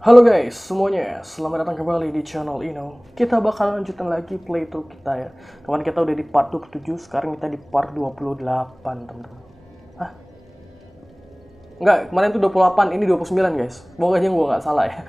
Halo guys, semuanya. Selamat datang kembali di channel Ino. Kita bakal lanjutin lagi playthrough kita ya. Kemarin kita udah di part 27, sekarang kita di part 28, teman-teman. Hah? Enggak, kemarin itu 28, ini 29 guys. Semoga aja gue nggak salah ya.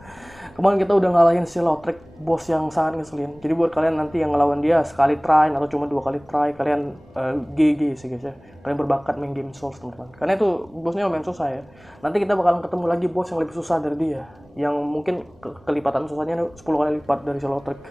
kemarin kita udah ngalahin si Lotrek, bos yang sangat ngeselin. Jadi buat kalian nanti yang ngelawan dia sekali try atau cuma dua kali try, kalian eh, GG sih guys ya. Kalian berbakat main game Souls teman-teman. Karena itu bosnya lumayan susah ya. Nanti kita bakalan ketemu lagi bos yang lebih susah dari dia. Yang mungkin ke- kelipatan susahnya 10 kali lipat dari si Lotrek.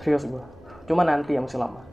Serius gue. Cuma nanti yang masih lama.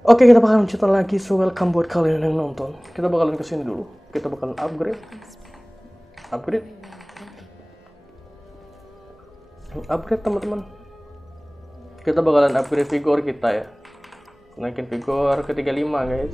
Oke, kita bakalan lanjutin lagi. So, welcome buat kalian yang nonton. Kita bakalan ke sini dulu. Kita bakalan upgrade. Upgrade. Upgrade, teman-teman. Kita bakalan upgrade figure kita ya. Naikin figure ke 35, guys.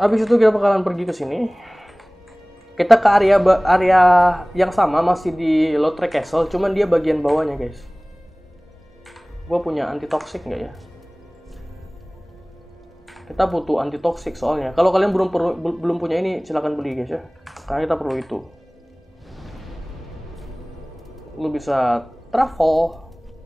Habis itu kita bakalan pergi ke sini. Kita ke area area yang sama masih di Lotrek Castle, cuman dia bagian bawahnya, guys. Gua punya anti toxic nggak ya? Kita butuh anti toxic soalnya. Kalau kalian belum perlu- bel- belum punya ini, silahkan beli, guys ya. Karena kita perlu itu. Lu bisa travel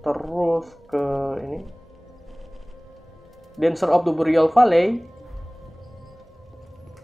terus ke ini. Dancer of the Boreal Valley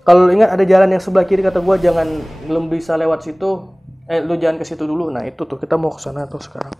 kalau ingat ada jalan yang sebelah kiri kata gua jangan belum bisa lewat situ. Eh lu jangan ke situ dulu. Nah itu tuh. Kita mau ke sana tuh sekarang.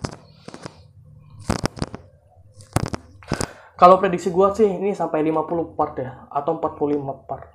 Kalau prediksi gua sih ini sampai 50 part ya atau 45 part.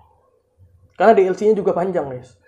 Karena DLC-nya juga panjang guys.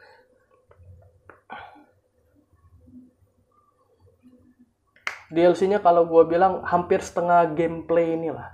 DLC-nya kalau gua bilang hampir setengah gameplay inilah.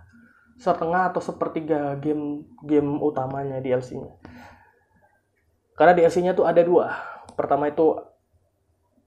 Setengah atau sepertiga game game utamanya DLC-nya karena DLC-nya tuh ada dua. Pertama itu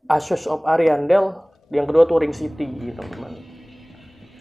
Ashes of Ariandel, yang kedua tuh Ring City, teman-teman.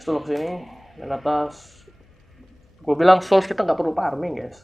Lo ke sini, dan atas, gue bilang Souls kita nggak perlu farming guys.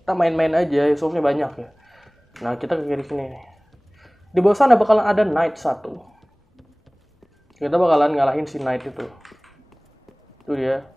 Kita main-main aja, Soulsnya banyak ya. Nah kita ke kiri sini. Di bawah sana bakalan ada Knight satu. Kita bakalan ngalahin si Knight itu. Itu dia.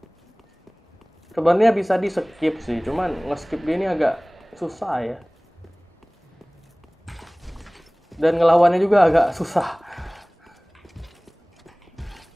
Sebenarnya bisa di skip sih, cuman nge-skip dia ini agak susah ya dan ngelawannya juga agak susah.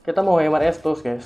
Kita mau hemat Estus, guys.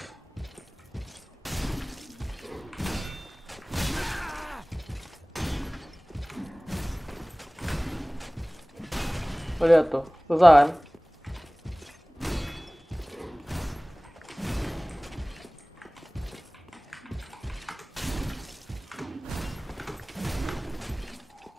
Lo lihat tuh, susah kan?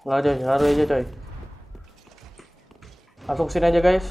Lah coy, aja coy. Masuk sini aja guys.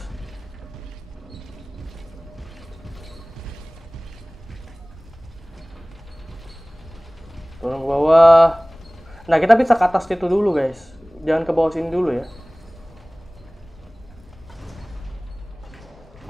Turun ke bawah. Nah kita bisa ke atas itu dulu guys. Jangan ke bawah sini dulu ya.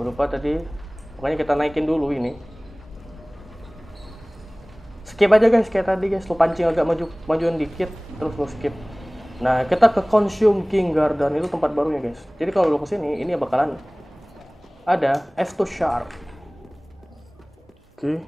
Lupa tadi. Pokoknya kita naikin dulu ini. Skip aja guys kayak tadi guys. Lu pancing agak maju majuan dikit. Terus lu skip. Nah, kita ke Consume King Garden itu tempat barunya, guys. Jadi kalau lo ke sini, ini bakalan ada Estus Sharp. Oke.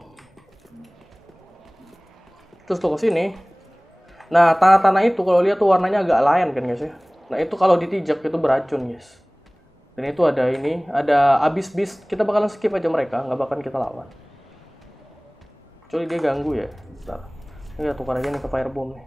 Terus lo ke sini. Nah, tanah-tanah itu kalau lihat tuh warnanya agak lain kan, guys ya. Nah, itu kalau ditijak itu beracun, guys. Dan itu ada ini, ada abis bis. Kita bakalan skip aja mereka, nggak bakalan kita lawan. Kecuali dia ganggu ya. Bentar. Ini kita tukar aja nih ke Firebomb nih.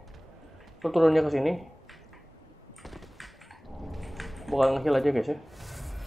Lo turunnya ke sini, bakal ngeheal aja guys ya.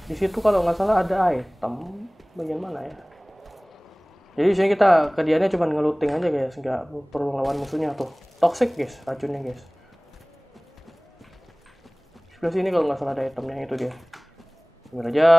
Di situ kalau nggak salah ada item. Bagian mana ya? Jadi di sini kita kerjanya cuma ngeluting aja guys. Nggak perlu ngelawan musuhnya tuh. Toxic guys racunnya guys. Sebelah sini kalau nggak salah ada itemnya itu dia. Ambil aja.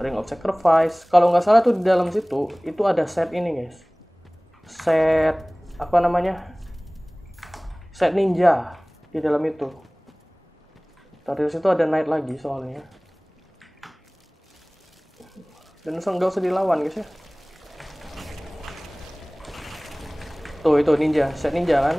Ring of sacrifice. Kalau nggak salah tuh di dalam situ itu ada set ini guys. Set apa namanya? Set ninja di dalam itu Tadi situ ada knight lagi soalnya. Dan nggak usah dilawan guys ya. Tuh itu ninja, set ninja kan.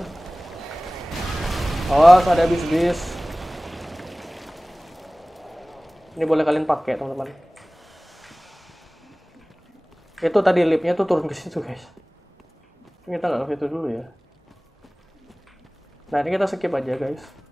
Awas ada bis-bis. Ini boleh kalian pakai teman-teman. Itu tadi lipnya tuh turun ke situ guys. Kita nggak ke situ dulu ya. Nah ini kita skip aja guys.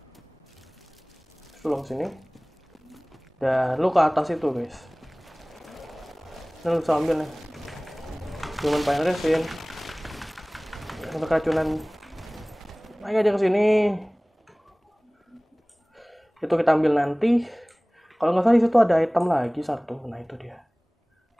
Tolong sini. Dan lu ke atas itu guys. Dan lu bisa ambil nih. Cuman pengen resin. Untuk keracunan. Naik aja ke sini. Itu kita ambil nanti. Kalau nggak salah di situ ada item lagi satu. Nah itu dia.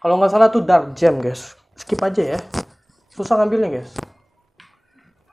Kalau nggak salah tuh dark gem guys. Skip aja ya. Susah ngambilnya guys.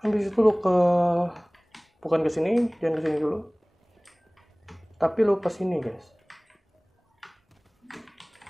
Habis itu lu ke bukan ke sini jangan ke sini dulu tapi lu ke sini guys.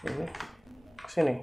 Ini. Ke sini.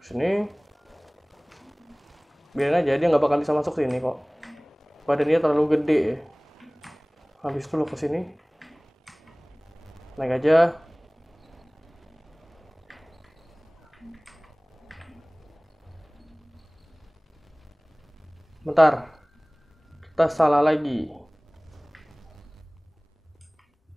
Ke sini. Biarin aja dia nggak bakal bisa masuk sini kok. Badan dia terlalu gede. Ya habis itu lu ke sini. Naik aja. Bentar. Kita salah lagi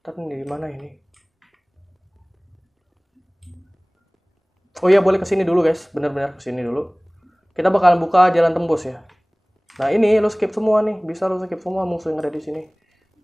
Ntar ini di mana ini? Oh iya boleh ke sini dulu guys. Bener-bener ke sini dulu. Kita bakalan buka jalan tembus ya. Nah ini lo skip semua nih. Bisa lo skip semua musuh yang ada di sini.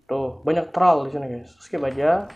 Tuh banyak troll di sini guys. Skip aja.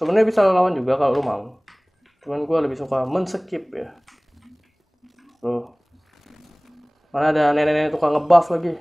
Sebenarnya bisa lo lawan juga kalau lo mau. Cuman gue lebih suka men-skip ya. Tuh. Mana ada nenek-nenek tukang ngebuff lagi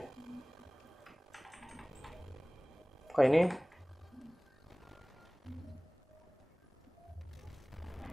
kayak ini.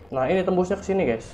Nah ini tembusnya ke sini guys.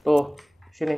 Tuh sini.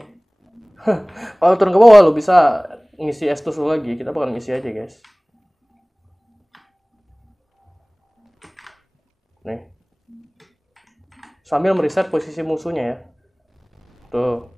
Kalau turun ke bawah lo bisa ngisi estus lo lagi. Kita bakal ngisi aja guys. Nih. Sambil mereset posisi musuhnya ya. Tuh.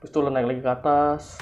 Terus naik lagi ke atas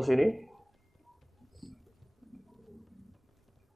Lo sini.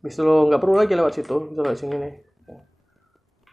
Bisa lo nggak perlu lagi lewat situ bisa lewat sini nih.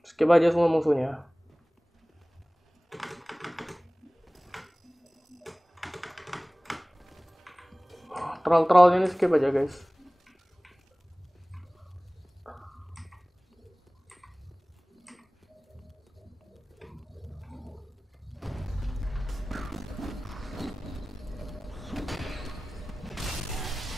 Skip aja semua musuhnya. Troll-trollnya ini skip aja guys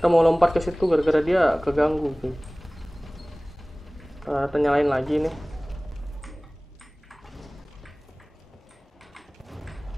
kita mau lompat ke situ gara-gara dia keganggu tuh uh, nyalain lagi nih.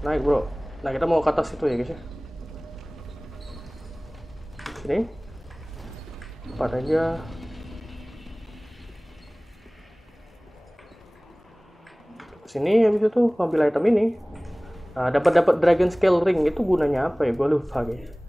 Naik bro. Nah kita mau ke atas itu ya guys ya. Sini. Empat aja. Sini habis itu ambil item ini. Nah dapat dapat dragon scale ring itu gunanya apa ya? Gue lupa guys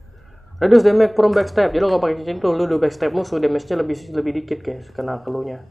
reduce damage from backstab jadi lo kalau pakai cincin tuh lu do backstab musuh damage nya lebih lebih dikit guys kena keluhnya.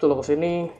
Tuh lo ke sini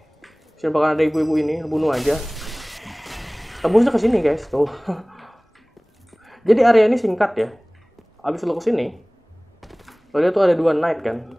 sini. Bakal ada ibu-ibu ini lo bunuh aja. Tembusnya ke sini guys tuh. Jadi area ini singkat ya. Abis lo ke sini lo lihat tuh ada dua knight kan.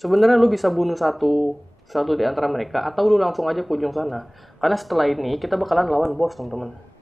Sebenarnya lu bisa bunuh satu satu di antara mereka atau lu langsung aja ke ujung sana. Karena setelah ini kita bakalan lawan bos teman-teman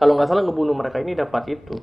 kalau nggak salah ngebunuh mereka ini dapat itu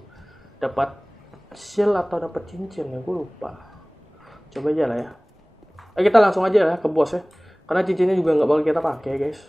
dapat shield atau dapat cincin ya gue lupa. Coba aja lah ya. Eh, kita langsung aja lah ke bos ya. Karena cincinnya juga nggak bakal kita pakai guys.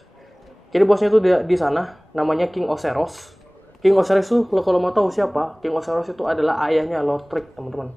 Jadi bosnya tuh di, sana namanya King Oseros. King Oseros tuh lo kalau mau tahu siapa King Oseros itu adalah ayahnya Lothric teman-teman.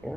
Ya.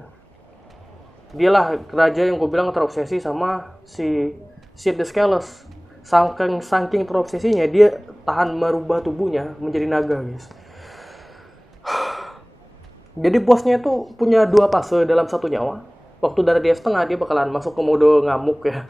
Dialah raja yang gue bilang terobsesi sama si Sid the Scaleless. Saking saking terobsesinya dia tahan merubah tubuhnya menjadi naga guys. Jadi bosnya itu punya dua fase dalam satu nyawa. Waktu darah dia setengah dia bakalan masuk ke mode ngamuk ya.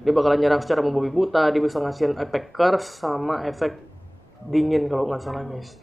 Dia bakalan nyerang secara membabi buta dia bisa ngasihin efek curse sama efek dingin kalau nggak salah guys.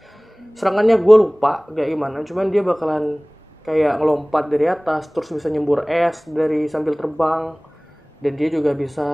Serangannya gue lupa kayak gimana cuman dia bakalan kayak ngelompat dari atas terus bisa nyembur es dari sambil terbang dan dia juga bisa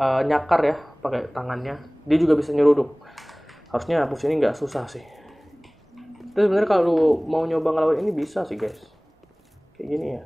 uh, nyakar ya pakai tangannya. Dia juga bisa nyeruduk. Harusnya hapus ini nggak susah sih. Tapi sebenarnya kalau mau nyoba ngelawan ini bisa sih guys. Kayak gini ya.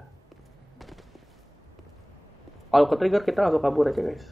Kalau ke trigger kita langsung kabur aja guys.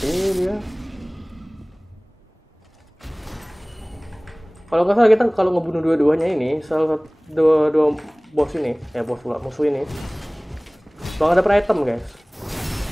Ini dia Kalau nggak salah kita kalau ngebunuh dua-duanya ini, salah satu dua, dua bos ini, ya bos pula musuh ini, bakal dapet item guys.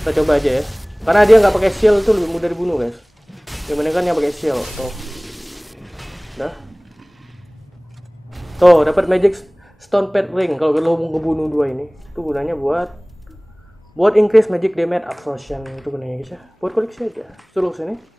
Kita coba aja ya. Karena dia nggak pakai shield tuh lebih mudah dibunuh guys. Dibandingkan yang pakai shield tuh. Dah. Tuh dapat magic stone pet ring kalau lo mau ngebunuh dua ini. Itu gunanya buat buat increase magic damage absorption itu gunanya guys ya. Buat koleksi aja. Suruh sini.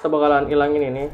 Kita bakalan hilangin ini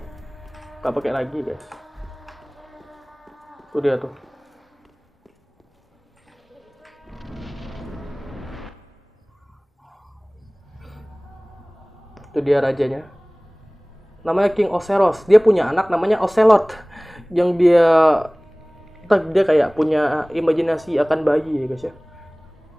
nggak pakai lagi guys. Tuh dia tuh. Itu dia rajanya. Namanya King Oceros dia punya anak namanya Ocelot yang dia dia kayak punya imajinasi akan bayi ya guys ya.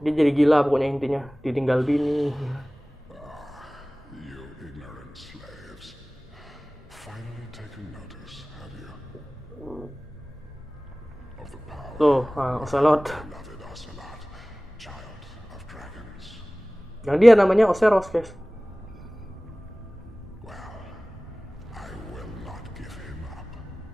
Dia jadi gila pokoknya intinya. Ditinggal bini tuh ah, Ocelot yang dia namanya Oceros guys.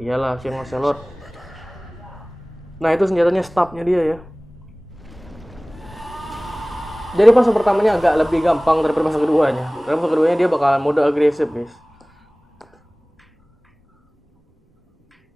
Iyalah, King Ocelot. Nah, itu senjatanya staffnya dia ya. Jadi fase pertamanya agak lebih gampang daripada fase keduanya. Dalam fase keduanya dia bakalan mode agresif, guys.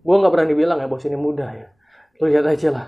Gua nggak berani bilang ya bos ini mudah ya. Lu lihat aja lah.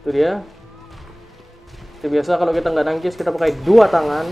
Itu dia. Seperti biasa kalau kita nggak nangkis kita pakai dua tangan.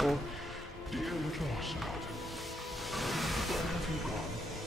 Gone?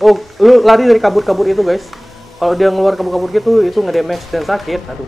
Oh, lu lari dari kabut-kabut itu, guys. Kalau dia ngeluar kabut-kabut gitu, itu nge-damage dan sakit. Aduh.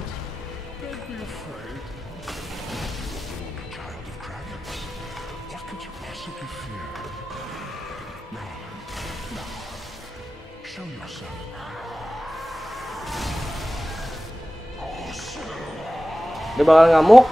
Dia bakal ngamuk.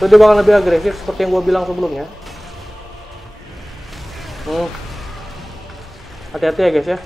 Tuh dia bakal lebih agresif seperti yang gue bilang sebelumnya. Hmm. Hati-hati ya guys ya.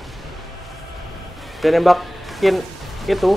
Dia nembakin itu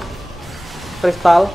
kristal.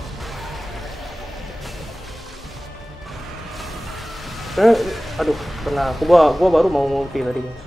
Eh, aduh, kena. Gua gua baru mau multi tadi guys.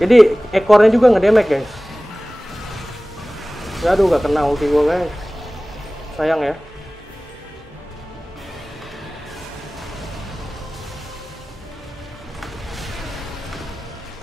Jadi ekornya juga ngedemek guys. Aduh gak kena ulti gua guys. Sayang ya.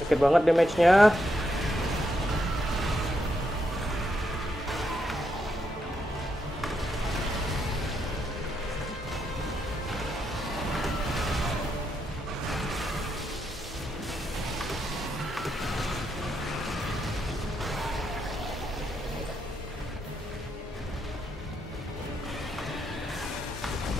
Sakit banget damage-nya.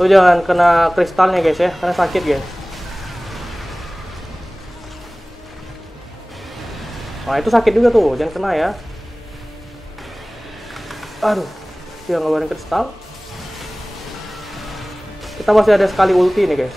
Tuh jangan kena kristalnya guys ya, karena sakit guys. Nah itu sakit juga tuh, jangan kena ya. Aduh, dia ngeluarin kristal. Kita masih ada sekali ulti nih guys.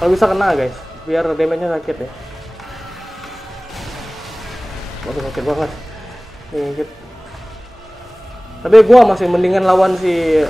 Kalau bisa kena guys, biar damage-nya sakit ya. Waduh sakit banget. Nih, gitu. Tapi gua masih mendingan lawan si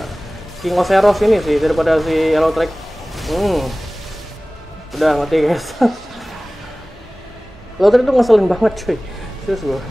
King Oceros ini sih daripada si Yellow Track. Hmm. Udah mati guys. Yellow Track tuh ngeselin banget cuy. Serius gua.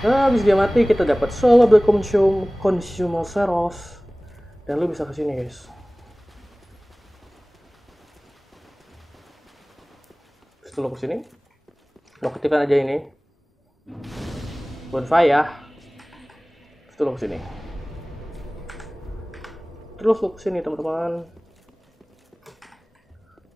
Nah, habis dia mati kita dapat solo Black Consume Consume Oceros. Dan lu bisa ke sini guys. Lu ke sini. Lo ketikkan aja ini. Bonfire. Terus ke sini terus lu ke sini teman-teman.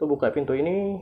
Tuh buka pintu ini.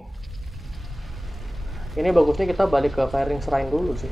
Ini bagusnya kita balik ke firing shrine dulu sih.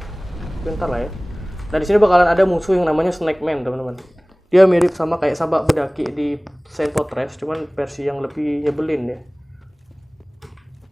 Bentar lah ya. Nah di sini bakalan ada musuh yang namanya snake man teman-teman. Dia mirip sama kayak sabak bedaki di Saint Fortress cuman versi yang lebih nyebelin ya.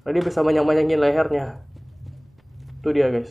Nah, dia bisa manyang-manyangin lehernya. Tuh dia guys.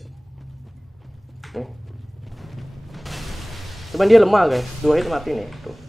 Nih. Cuman dia lemah guys. Dua hit mati nih tuh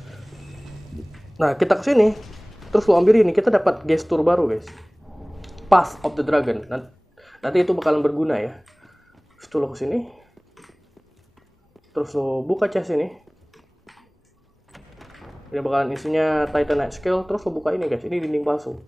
Nah, kita ke sini. terus lo ambil ini kita dapat gestur baru guys. Path of the Dragon. Nan- nanti itu bakalan berguna ya. Terus lo ke sini terus lo buka chest ini. Ini bakalan isinya Titanite Scale terus lo buka ini guys. Ini dinding palsu.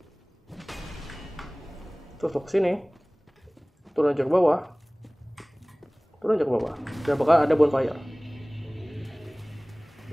Terus lo ke sini turun aja ke bawah. Turun aja ke bawah. Dan bakal ada bonfire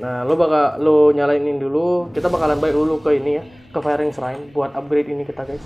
nah lo bakal lo nyalain ini dulu. Kita bakalan balik dulu ke ini ya ke firing shrine buat upgrade ini kita guys.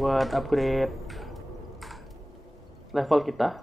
Buat upgrade level kita.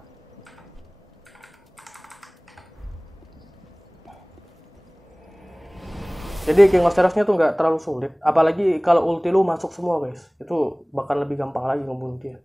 Jadi King of Steros-nya tuh nggak terlalu sulit. Apalagi kalau ulti lu masuk semua guys. Itu bakal lebih gampang lagi ngebunuh dia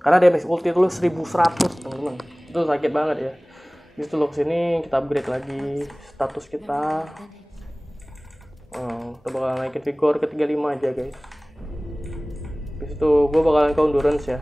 karena damage ulti itu lu 1100 teman-teman. Itu sakit banget ya. Habis itu lo ke sini kita upgrade lagi status kita. Hmm, kita bakal naikin vigor ke 35 aja guys. Habis itu gue bakalan ke endurance ya.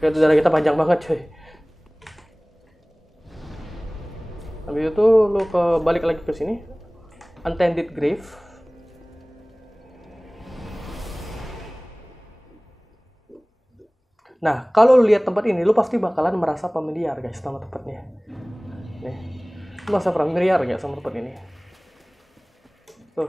Lihat darah kita panjang banget coy Habis itu lo ke balik lagi ke sini. Untended Grave Nah, kalau lu lihat tempat ini, lu pasti bakalan merasa familiar guys sama tempatnya. Nih, lu merasa familiar nggak sama tempat ini? Tuh.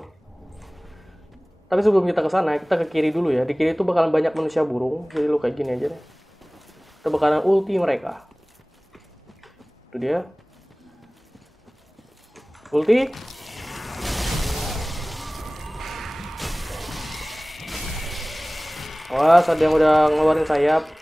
Tapi sebelum kita ke sana, kita ke kiri dulu ya. Di kiri itu bakalan banyak manusia burung, jadi lu kayak gini aja deh. Kita bakalan ulti mereka. Itu dia. Ulti. Wah, ada yang udah ngeluarin sayap.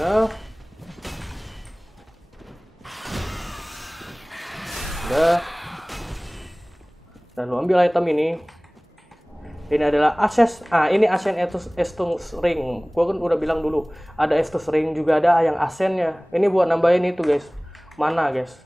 Udah. Udah. Dan lu ambil item ini. Ini adalah Ashes. Ah, ini Ashen Estus, Estus Ring. Gua kan udah bilang dulu, ada Estus Ring juga ada yang Ashennya. Ini buat nambahin itu, guys. Mana, guys?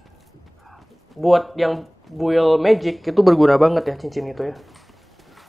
Buat yang build magic itu berguna banget ya cincin itu ya.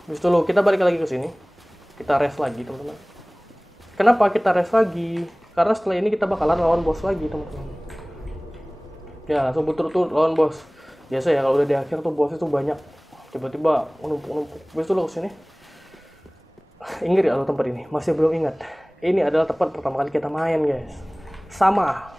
Habis itu lo kita balik lagi ke sini. Kita rest lagi, teman-teman. Kenapa kita rest lagi? Karena setelah ini kita bakalan lawan bos lagi, teman-teman. Ya, langsung betul-betul lawan bos. Biasa ya kalau udah di akhir tuh bos itu banyak. Tiba-tiba numpuk-numpuk. Habis itu lo ke sini. Ingat ya lo tempat ini? Masih belum ingat. Ini adalah tempat pertama kali kita main, guys. Sama.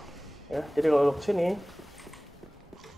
Ya, jadi kalau lo ke sini,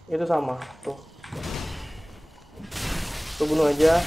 itu sama. Tuh. Lo bunuh aja.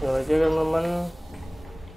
Tinggal aja kan teman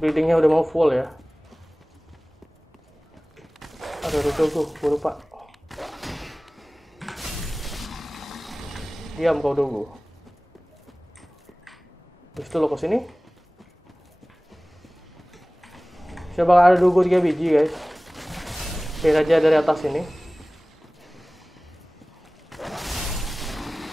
Bleedingnya udah mau full ya. Ada ritual tuh, gue lupa. Diam kau dogo. Terus itu lo ke sini Saya bakal ada dogo 3 biji guys. Lihat aja dari atas ini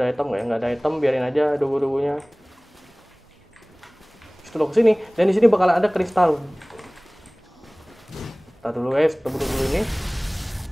ada item nggak ya? Nggak ada item, biarin aja dogo-dogonya. Setelah ke sini, dan di sini bakal ada kristal. Kita dulu guys, dulu ini.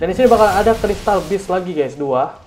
Dan di sini bakal ada kristal beast lagi guys, dua.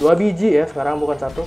Dua biji ya, sekarang bukan satu.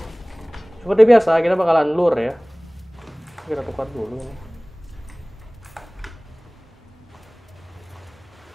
Seperti biasa, kita bakalan lure ya. Kita tukar dulu ini.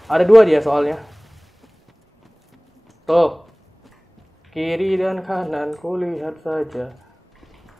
Ada dua dia soalnya. Tuh, kiri dan kanan kulihat saja.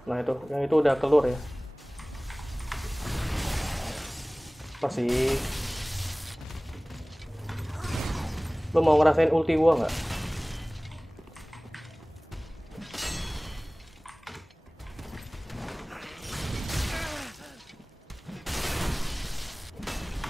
Nah itu yang itu udah keluar ya. Masih. Lo mau ngerasain ulti gua nggak?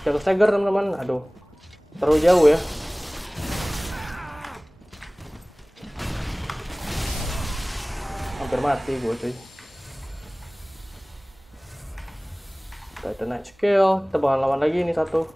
Jatuh stagger teman-teman. Aduh. Terlalu jauh ya mati gue cuy. Titanite skill kita bakal lawan lagi ini satu.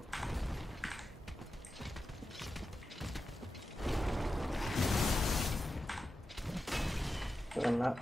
Kena.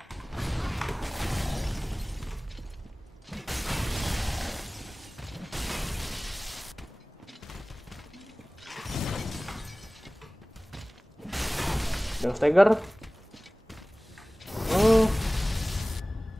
Yang stagger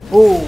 Boom.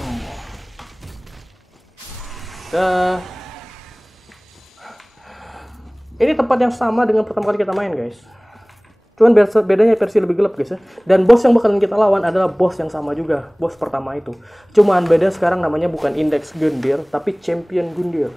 Dah. Ini tempat yang sama dengan pertama kali kita main, guys. Cuman beda- bedanya versi lebih gelap, guys ya. Dan bos yang bakalan kita lawan adalah bos yang sama juga, bos pertama itu. Cuman beda sekarang namanya bukan Index Gundir, tapi Champion Gundir.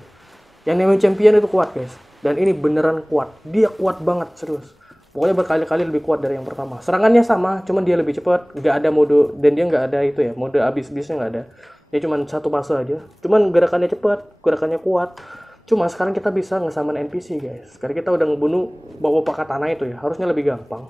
Yang namanya Champion itu kuat, guys. Dan ini beneran kuat. Dia kuat banget, serius. Pokoknya berkali-kali lebih kuat dari yang pertama. Serangannya sama, cuman dia lebih cepat. Nggak ada mode, dan dia nggak ada itu ya, mode abis-abisnya nggak ada. Dia cuman satu fase aja. Cuman gerakannya cepat, gerakannya kuat. Cuma sekarang kita bisa ngesaman NPC guys. Sekarang kita udah ngebunuh bawa pakai tanah itu ya, harusnya lebih gampang.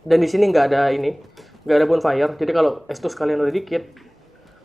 Dan di sini nggak ada ini, nggak ada bonfire. Jadi kalau estus kalian udah dikit,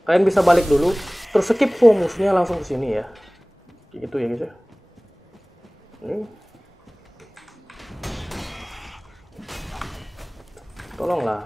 kalian bisa balik dulu, terus skip musuhnya langsung ke sini ya. Gitu ya guys ya. Ini. Tolonglah.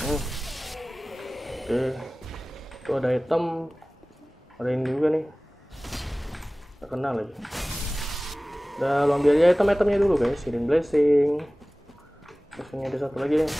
Hmm. Oke. Tuh ada item. Ada ini juga nih. Gak kenal lagi. Udah lu ambil aja item-itemnya dulu guys. Hidden blessing. Terus ada satu lagi nih.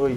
Woi.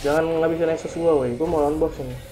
Jangan ngabisin Nexus gua woi. Gua mau lawan boss ini.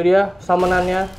Itu dia summonannya.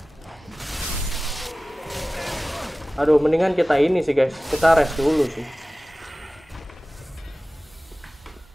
Aduh, mendingan kita ini sih guys. Kita rest dulu sih.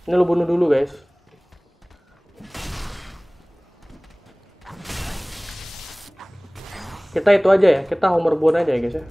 Ini lu bunuh dulu guys. Kita itu aja ya. Kita Homer Bone aja ya guys ya.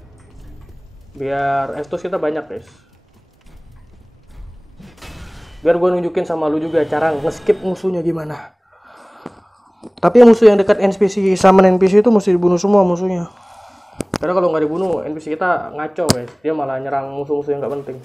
Biar Estus kita banyak guys. Biar gue nunjukin sama lu juga cara nge-skip musuhnya gimana. Tapi musuh yang dekat NPC sama NPC itu mesti dibunuh semua musuhnya. Karena kalau nggak dibunuh, NPC kita ngaco guys. Dia malah nyerang musuh-musuh yang nggak penting.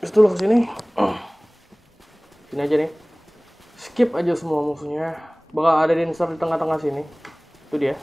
Terus dulu ke sini. Sini aja nih. Skip aja semua musuhnya. Bakal ada dancer di tengah-tengah sini. Itu dia.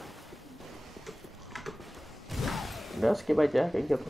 Udah skip aja kayak gitu.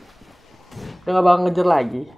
Dia nggak bakal ngejar lagi.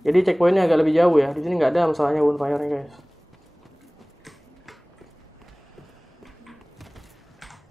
Jadi checkpointnya agak lebih jauh ya. Di sini nggak ada masalahnya bonfire-nya guys.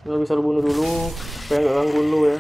Lu bisa lu bunuh dulu supaya nggak ganggu lu ya.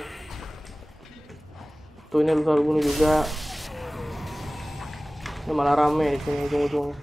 Tuh ini lu bisa bunuh juga. Ini malah rame di sini ujung-ujungnya.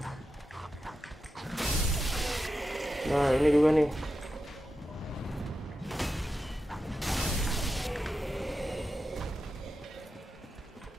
Nah ini juga nih.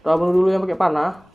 Kita bunuh dulu yang pakai panah.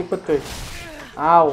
Asik cuy. Aw.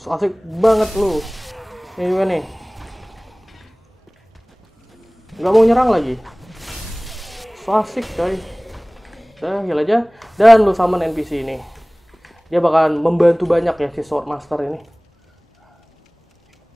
Asik banget lu. Ini juga nih. Gak mau nyerang lagi. So asik coy. Udah, heal aja. Dan lu summon NPC ini. Dia bakalan membantu banyak ya si Sword Master ini.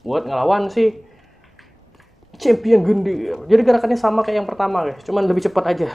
Buat ngelawan si Champion Gundir. Jadi gerakannya sama kayak yang pertama guys, cuman lebih cepat aja.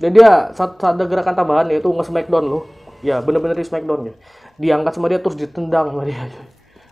Dan dia saat, ada gerakan tambahan yaitu nge-smackdown lo. Ya, bener-bener di smackdown ya. Diangkat sama dia terus ditendang sama dia.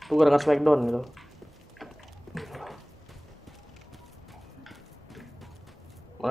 Itu gerakan smackdown gitu.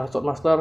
Sword Master?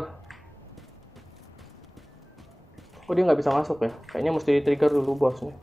Oh dia nggak bisa masuk ya? Kayaknya mesti di trigger dulu bosnya.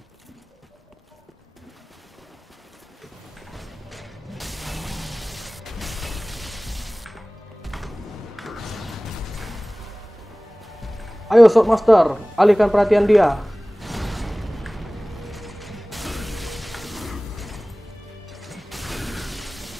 Ayo Sword Master, alihkan perhatian dia.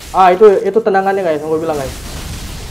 Ah itu itu tendangannya guys, yang gue bilang guys.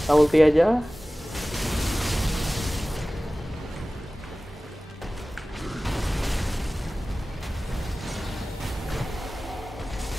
Kita ulti aja.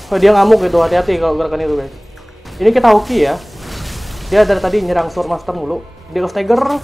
Oh dia ngamuk gitu, hati-hati kalau gerakan itu guys. Ini kita hoki ya. Dia dari tadi nyerang Sword Master mulu. Dia ke stagger.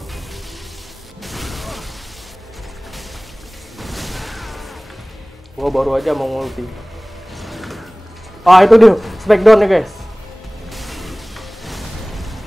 Gua baru aja mau ngulti. Ah itu dia, smackdown ya guys.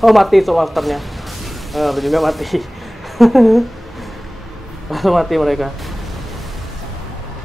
Oh mati Sword Masternya. Eh, juga mati. Langsung mati mereka.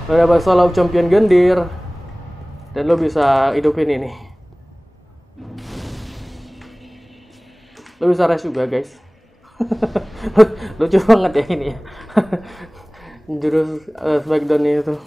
lo dapat solo champion gendir dan lo bisa hidupin ini lo bisa rest juga guys lucu banget ya ini ya jurus uh, smackdown itu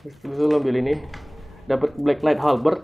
terus ambil ini. Dapat black knight halberd.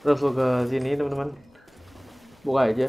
Terus lo ke sini teman-teman. Buka aja.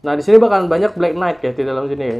Nah di sini bakalan banyak black knight ya di dalam sini ya.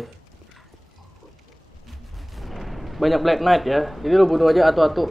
Banyak black knight ya. Jadi lo bunuh aja atu-atu.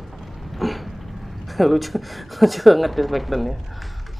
Lucu lucu banget ya smackdown ya.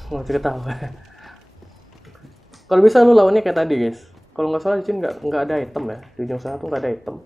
Mau ketawa. Kalau bisa lu lawannya kayak tadi guys. Kalau nggak salah di sini nggak nggak ada item ya. Di ujung sana tuh nggak ada item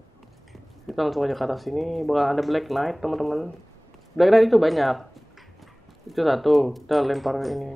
kita langsung aja ke atas sini. Bakal ada black knight teman-teman. Black knight itu banyak. Itu satu. Kita lempar ini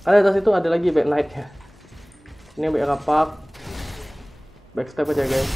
ada atas itu ada lagi black knight ya. Ini banyak kapak. Backstep aja guys.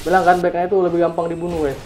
Bilang kan black knight itu lebih gampang dibunuh guys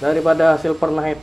daripada silver knight.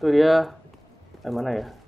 Itu dia. Eh mana ya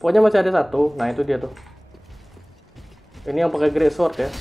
pokoknya masih ada satu. Nah itu dia tuh. Ini yang pakai great sword ya.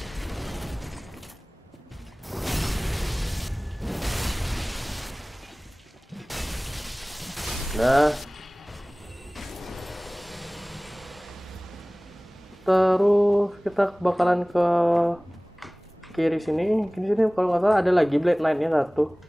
Nah. Terus kita bakalan ke kiri sini. Kiri sini kalau nggak salah ada lagi blade knight nya satu.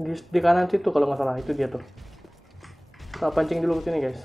Di, di kanan situ kalau nggak salah. Itu dia tuh kita pancing dulu ke sini guys.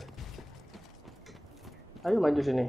Ayo maju sini.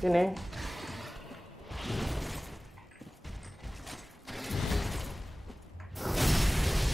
Sini.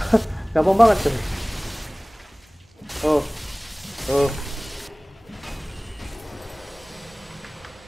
Gampang banget tuh oh. Oh.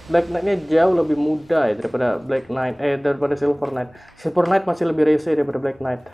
Black Knight-nya jauh lebih mudah ya daripada Black Knight eh daripada Silver Knight. Silver Knight masih lebih rese daripada Black Knight.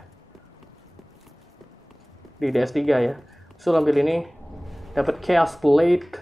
Di DS3 ya. So ambil ini dapat Chaos Blade.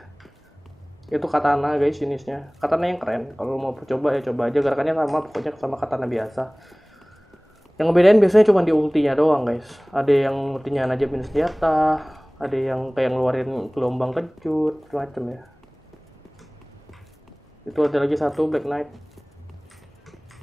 Itu katana guys jenisnya. Katana yang keren. Kalau mau coba ya coba aja gerakannya sama pokoknya sama katana biasa. Yang ngebedain biasanya cuma di ultinya doang guys. Ada yang ultinya najepin senjata, ada yang kayak ngeluarin gelombang kejut, macam ya itu ada lagi satu black knight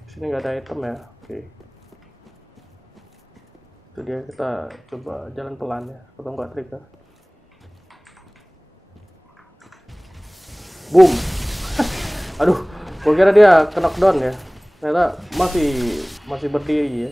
sini nggak ada item ya oke itu dia kita coba jalan pelan ya atau nggak trigger. Boom. Aduh gua kira dia knockdown ya. Ternyata masih masih berdiri ya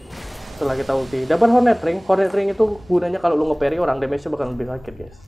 setelah kita ulti. Dapat hornet ring hornet ring itu gunanya kalau lu nge orang damage nya bakal lebih sakit guys.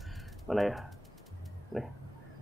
Mana ya? Nih.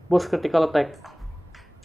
Boost critical attack.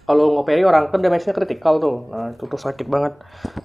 Kalau ngoperi orang kan damage-nya kritikal tuh. Nah itu tuh sakit banget.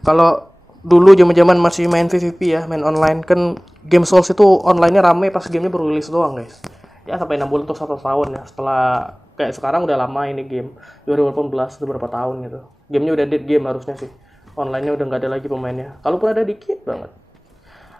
Kalau dulu zaman-zaman masih main PvP ya main online. Kan game Souls itu online-nya rame pas gamenya baru rilis doang guys. Ya sampai 6 bulan tuh satu tahun ya setelah kayak sekarang udah lama ini game 2018 udah berapa tahun gitu. Gamenya udah dead game harusnya sih. Online-nya udah nggak ada lagi pemainnya. Kalaupun ada dikit banget.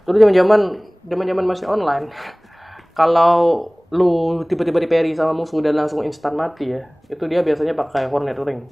Dulu zaman-zaman zaman-zaman masih online kalau lu tiba-tiba di parry sama musuh dan langsung instan mati ya itu dia biasanya pakai hornet ring.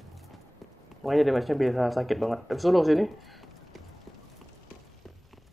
Makanya damage-nya biasa sakit banget. Tapi solo sini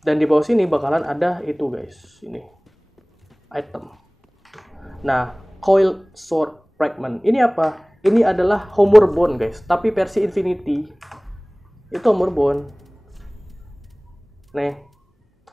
dan di bawah sini bakalan ada itu guys. Ini. Item. Nah coil sword fragment. Ini apa? Ini adalah homur bone guys. Tapi versi infinity. Itu homur bone. Nih.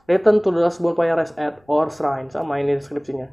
Return to the last bonfire rest at or shrine. Sama ini deskripsinya.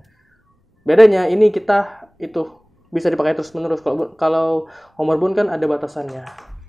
Bedanya ini kita itu bisa dipakai terus menerus kalau kalau Homer Bone kan ada batasannya.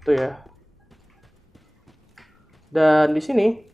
Tuh ya. Dan di sini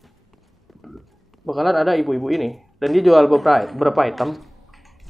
bakalan ada ibu-ibu ini. Dan dia jual beberapa berapa item.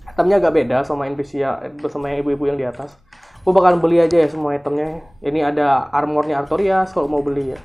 Itemnya agak beda sama NPC ya sama yang ibu-ibu yang di atas. Aku bakalan beli aja ya semua itemnya. Ini ada armornya Artorias kalau mau beli ya.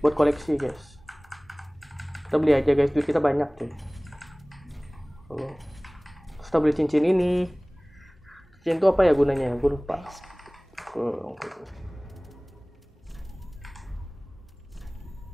Buat koleksi guys. Kita beli aja guys. Duit kita banyak cuy. Oh kita beli cincin ini. Cincin itu apa ya gunanya gue lupa.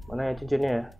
Mana ya cincinnya ya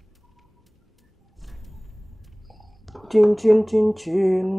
cincin cincin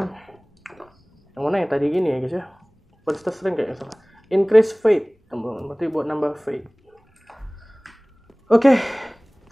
yang mana ya? Tadi gini ya guys ya. Balista string kayak salah. Increase fate teman berarti buat nambah fate oke.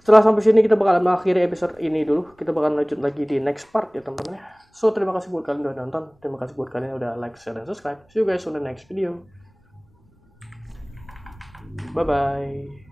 Setelah sampai sini kita bakalan mengakhiri episode ini dulu. Kita bakalan lanjut lagi di next part ya teman-teman ya. So terima kasih buat kalian udah nonton. Terima kasih buat kalian yang udah like share dan subscribe. See you guys on the next video. Bye bye